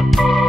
Bye.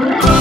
Bye.